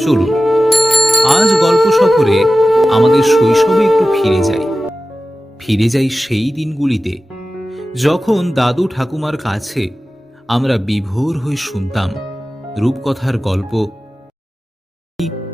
চলুন, আজ গল্প সফরে আমাদের শৈশবে একটু ফিরে যাই। ফিরে যাই সেই দিনগুলিতে, যখন দাদু ঠাকুমার কাছে আমরা বিভোর হয়ে শুনতাম রূপকথার গল্প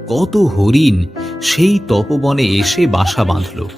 কত হরিণ সেই তপবনে এসে বাসা বাঁধল।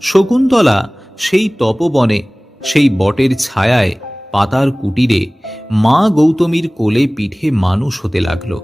শকুন্তলা সেই তপবনে, সেই বটের ছায়ায় পাতার কুটিরে মা গৌতমীর কোলে পিঠে মানুষ হতে লাগল।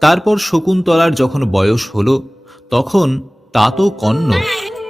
তারপর শকুন্তলার যখন বয়স হল, তখন তাতো কন্ন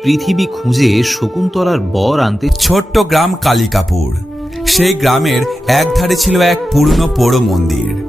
পৃথিবী খুঁজে শকুন্তলার বর আনতে ছোট্ট গ্রাম কালিকাপুর। সেই গ্রামের একধারে ছিল এক পুরনো পোড়ো মন্দির।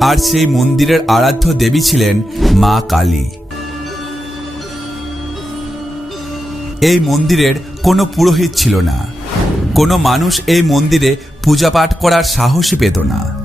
আর সেই মন্দিরের আরাধ্য দেবী ছিলেন মা কালী। এই মন্দিরের কোনো পুরোহিত ছিল না। কোনো মানুষ এই মন্দিরে পূজা পাঠ করার সাহসই পেত না।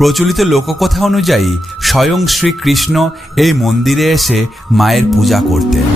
প্রচলিত লোককথা অনুযায়ী স্বয়ং শ্রীকৃষ্ণ এই মন্দিরে এসে মায়ের পূজা করতেন।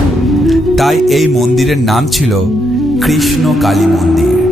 তাই এই মন্দিরের নাম ছিল কৃষ্ণ কালী মন্দির।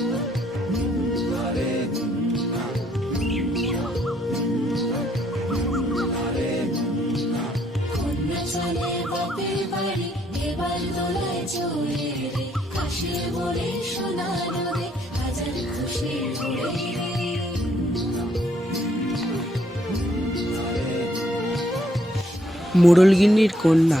মোড়লগিন্নির কন্যা।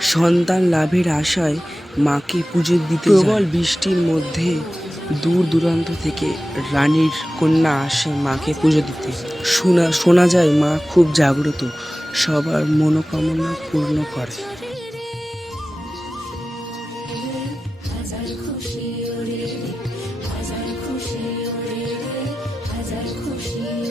সন্তান লাভের আশায় মাকে পুজো দিতে প্রবল বৃষ্টির মধ্যে দূর দূরান্ত থেকে রানীর কন্যা আসে মাকে পুজো দিতে। শোনা শোনা যায় মা খুব জাগ্রত, সবার মনোকামনা পূর্ণ করে। খুশি।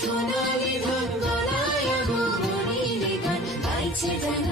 সোনালি ধান গলায় আগমনীর গান গাইছে যেন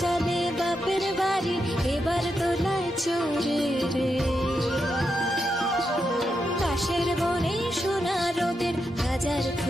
চলে বাপের বাড়ি এবার তোলায় চোরে রে।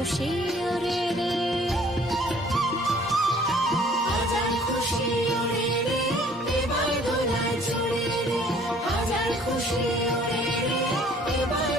খুশি ওরে রে। বাজার খুশি ওরে রে এবার দোলা ঝরে রে এবার